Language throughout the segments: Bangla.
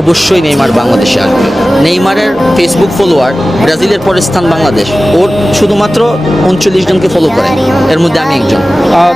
অবশ্যই নেইমার বাংলাদেশে আসবে। নেইমারের ফেসবুক ফলোয়ার ব্রাজিলের পরের স্থান বাংলাদেশ। ওর শুধুমাত্র উনচল্লিশ জনকে ফলো করে। এর মধ্যে আমি একজন।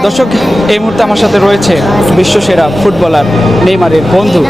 দর্শক এই মুহূর্তে আমার সাথে রয়েছে বিশ্বসেরা ফুটবলার নেইমারের বন্ধু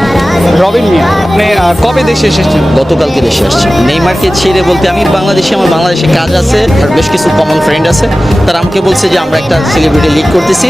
রবিন মিয়া। আপনি কবে দেশে এসেছেন? গতকালকে দেশে আসছি। নেইমারকে ছেড়ে বলতে আমি বাংলাদেশে আমার বাংলাদেশে কাজ আছে আর বেশ কিছু কমন ফ্রেন্ড আছে। তারা আমাকে বলছে যে আমরা একটা সেলিব্রিটি লিগ করতেছি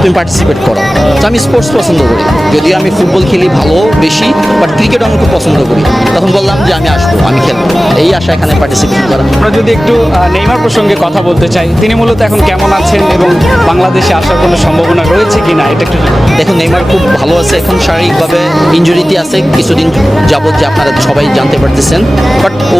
তুমি পার্টিসিপেট করো। তো আমি স্পোর্টস পছন্দ করি। যদিও আমি ফুটবল খেলি ভালো বেশি বাট ক্রিকেট আমি খুব পছন্দ করি। তখন বললাম যে আমি আসব আমি খেলব। এই আশা এখানে পার্টিসিপেট করা। আমরা যদি একটু নেইমার প্রসঙ্গে কথা বলতে চাই তিনি মূলত এখন কেমন আছেন এবং বাংলাদেশে আসার কোনো সম্ভাবনা রয়েছে কিনা এটা একটু দেখুন নেইমার খুব ভালো আছে এখন শারীরিকভাবে ইঞ্জুরিতে আছে কিছুদিন যাবত যে আপনারা সবাই জানতে পারতেছেন বাট ও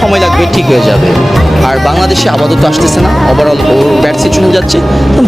সময় লাগবে ঠিক হয়ে যাবে। আর বাংলাদেশে আপাতত আসতেছে না ওভারঅল ওর ব্যাট সিচুয়েশন যাচ্ছে।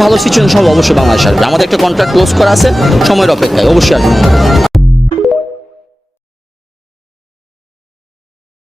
ভালো সিচুয়েশন সব অবশ্যই বাংলাদেশ আসবে। আমাদের একটা কন্ট্রাক্ট ক্লোজ করা আছে সময়ের অপেক্ষায় অবশ্যই আসবে।